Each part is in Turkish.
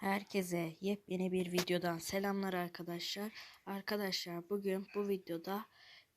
Herkese yepyeni bir videodan selamlar arkadaşlar. Arkadaşlar bugün bu videoda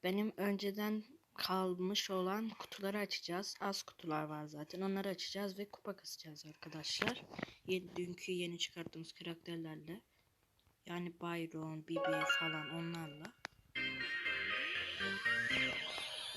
benim önceden kalmış olan kutuları açacağız. Az kutular var zaten. Onları açacağız ve kupa kasacağız arkadaşlar. Yeni, dünkü yeni çıkarttığımız karakterlerle. Yani Byron, Bibi falan onlarla.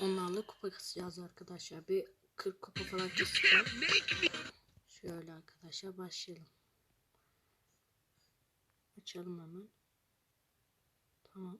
Onlarla kupa kasacağız arkadaşlar. Bir 40 kupa falan kasacağım. Şöyle arkadaşlar başlayalım. Açalım hemen. Tamam.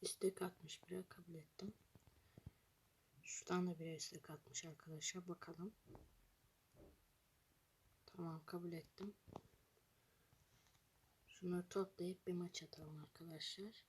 İstek atmış bire kabul ettim. Şuradan da bir istek atmış arkadaşlar. Bakalım. Tamam kabul ettim. Şunları toplayıp bir maç atalım arkadaşlar.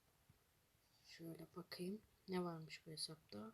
Şöyle bakayım. Ne varmış bu hesapta?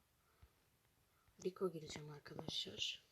Rico gireceğim arkadaşlar.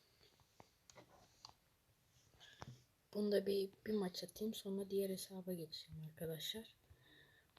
Bunda bir, bir maç atayım sonra diğer hesaba geçeceğim arkadaşlar.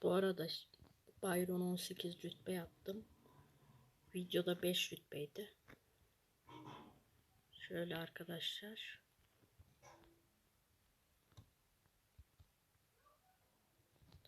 Bu arada Byron 18 rütbe yaptım. Videoda 5 rütbeydi. Şöyle arkadaşlar.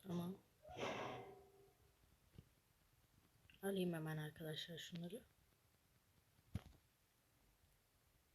Tamam. Alayım hemen arkadaşlar şunları.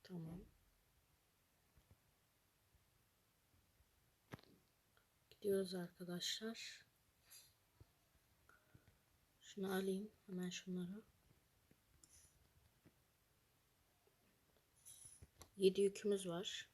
Tamam. Gidiyoruz arkadaşlar. Şunu alayım hemen şunları. 7 yükümüz var.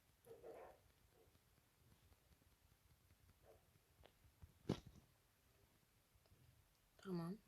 Tamam.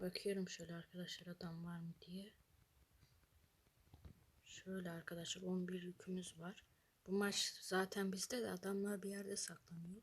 Bakıyorum şöyle arkadaşlar adam var mı diye. Şöyle arkadaşlar 11 yükümüz var. Bu maç zaten bizde de adamlar bir yerde saklanıyor.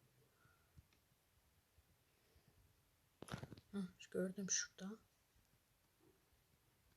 Hah, gördüm şurada.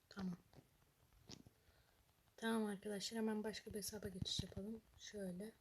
Tamam. Tamam arkadaşlar hemen başka bir hesaba geçiş yapalım. Şöyle.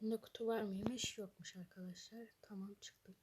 Bunda kutu var mıymış? Yokmuş arkadaşlar. Tamam çıktım.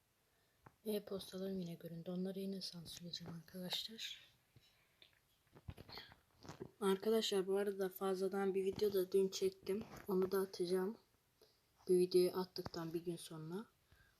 E-postalarım yine göründü. Onları yine sansürleyeceğim arkadaşlar. Arkadaşlar bu arada fazladan bir video da dün çektim. Onu da atacağım. Bu videoyu attıktan bir gün sonra.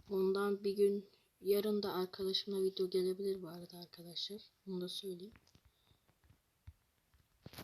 Ondan bir gün yarın da arkadaşımla video gelebilir bu arada arkadaşlar. Onu da söyleyeyim.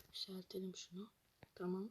Yükseltelim şunu. Tamam.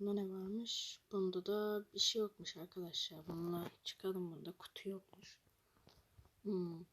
Bunda ne varmış? Bunda da bir şey yokmuş arkadaşlar. Bununla çıkalım bunda. Kutu yokmuş. Hmm.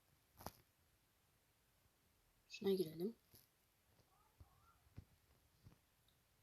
Şuna girelim.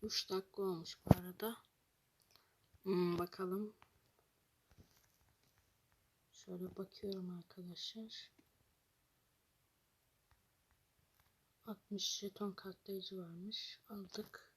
3 dakika olmuş bu arada. Hmm, bakalım. Şöyle bakıyorum arkadaşlar. 60 jeton katlayıcı varmış. Aldık.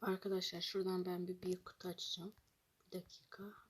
Arkadaşlar şuradan ben bir büyük kutu açacağım. Bir dakika.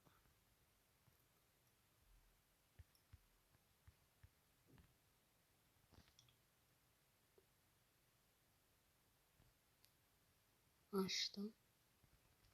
Açtım.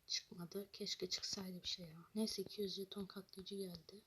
Çıkmadı. Keşke çıksaydı bir şey ya. Neyse 200 jeton katlayıcı geldi.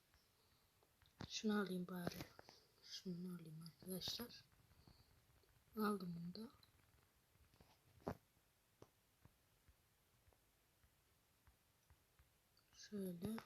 Şunu alayım bari. Şunu alayım arkadaşlar. Aldım bunu da. Şöyle.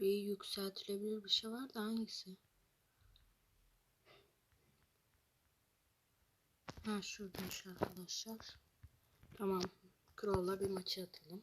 Bir yükseltilebilir bir şey var da hangisi? Ha şuradaymış arkadaşlar. Tamam. Crow'la bir maçı atalım.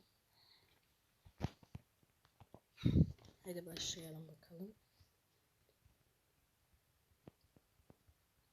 Hadi başlayalım bakalım.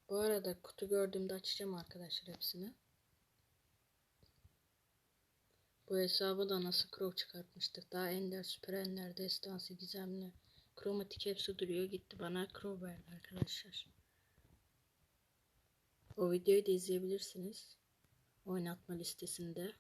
Bu arada kutu gördüğümde açacağım arkadaşlar hepsini. Bu hesabı da nasıl Crow çıkartmıştık. Daha Ender, Süper Ender, Destansı, Gizemli, Kromatik hepsi duruyor. Gitti bana Crow verdi arkadaşlar. O videoyu da izleyebilirsiniz. Oynatma listesinde.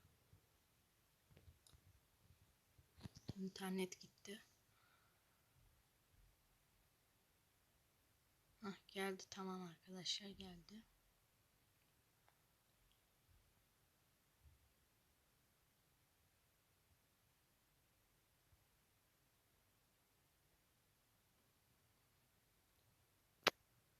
İnternet gitti. Hah, geldi tamam arkadaşlar geldi.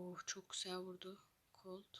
Oo çok güzel vurdu. Colt.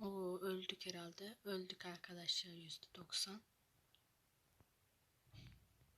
Oo öldük herhalde. Öldük arkadaşlar %90.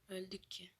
Öldük ki.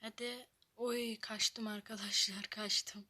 Hadi. Oy kaçtım arkadaşlar kaçtım.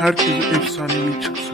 herkese efsanevi çıksın.